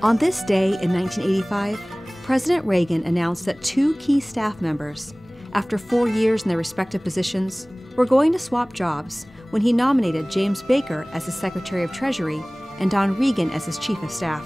On this day in 1985, President Reagan announced that two key staff members, after four years in their respective positions, were going to swap jobs when he nominated James Baker as his Secretary of Treasury and Don Regan as his Chief of Staff.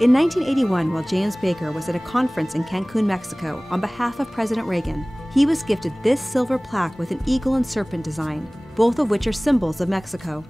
In 1981, while James Baker was at a conference in Cancun, Mexico, on behalf of President Reagan, he was gifted this silver plaque with an eagle and serpent design, both of which are symbols of Mexico.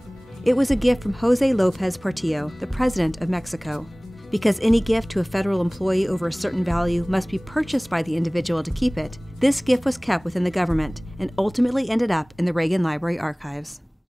It was a gift from Jose Lopez Portillo, the President of Mexico. Because any gift to a federal employee over a certain value must be purchased by the individual to keep it, this gift was kept within the government and ultimately ended up in the Reagan Library archives.